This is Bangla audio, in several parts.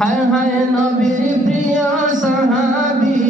হায় হায় নবীর প্রিয় সাহাবি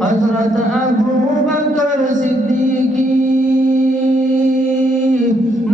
হজরত আবু বকর সিদ্দিকি।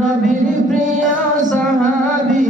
নবীর প্রিয় সাহাবি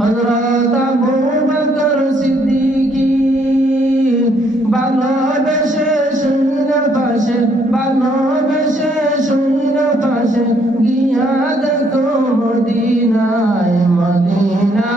হজরত আবু বকর সিদ্দিকি। বাংলাদেশে সুন্দর পাশে পাশে গিয়া দেখো মদিনায় মদিনা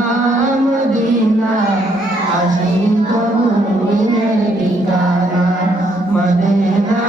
মদিনা আশিক মুমিনের ঠিকানা মদিনা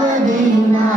মদিনা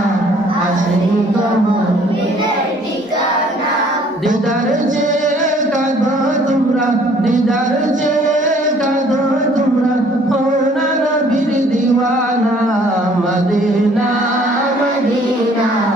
আশিক মুমিনের দিদার যে কাঁদো তোমরা দিদার যে কাঁদো তোমরা হোনা দিওয়ানা মদিনা মদিনা।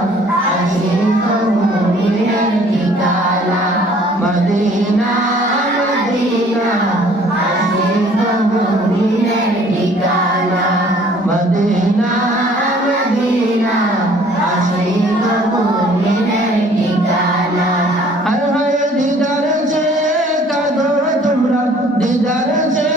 দিদার যে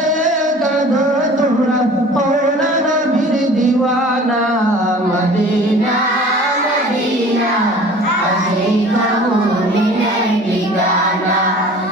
কাঁদো তোমরা হোনা নবীর দিওয়ানা, মদিনা মদিনা, আশিক মুমিনের ঠিকানা,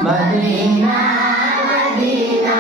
মদিনা মদিনা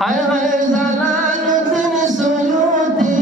হায় হায় জালালুদ্দিন সুয়ুতি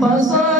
ফসতের বার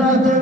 রাতে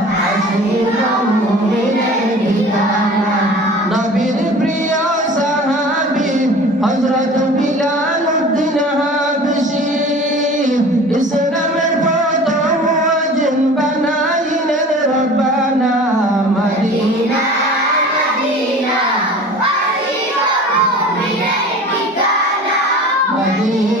মদিনা